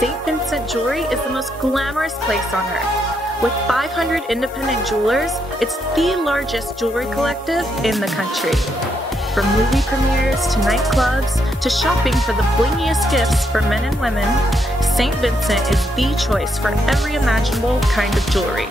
St. Vincent Jewelry is the most glamorous place on earth. With 500 independent jewelers, it's the largest jewelry collective in the country. From movie premieres to nightclubs to shopping for the blingiest gifts for men and women, St. Vincent is the choice for every imaginable kind of jewelry.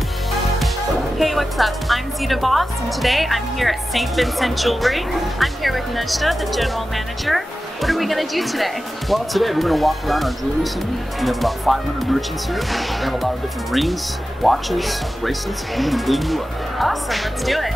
Hey, what's up? I'm Zita Vass, and today I'm here at St. Vincent Jewelry. I'm here with Najda, the general manager. What are we going to do today? Well, today we're going to walk around our jewelry center. We have about 500 merchants here. We have a lot of different rings, watches, bracelets, and we're going to bling you up. Awesome, let's do it.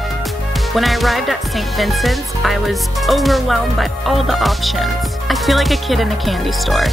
When I arrived at St. Vincent's, I was overwhelmed by all the options. I feel like a kid in a candy store.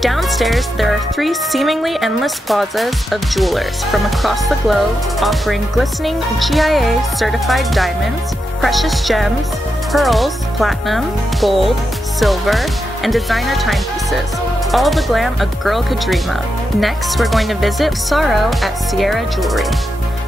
Downstairs, there are three seemingly endless plazas of jewelers from across the globe offering glistening GIA certified diamonds, precious gems, pearls, platinum, gold, silver, and designer timepieces. All the glam a girl could dream of. Next, we're going to visit Saro at Sierra Jewelry.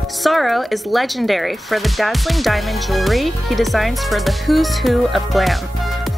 Saro is legendary for the dazzling diamond jewelry he designs for the who's who of glam.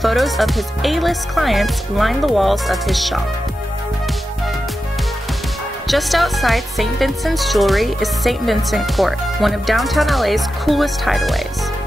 Photos of his A-list clients line the walls of his shop. Just outside St. Vincent's Jewelry is St. Vincent Court, one of downtown LA's coolest hideaways.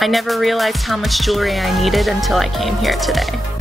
I never realized how much jewelry I needed until I came here today.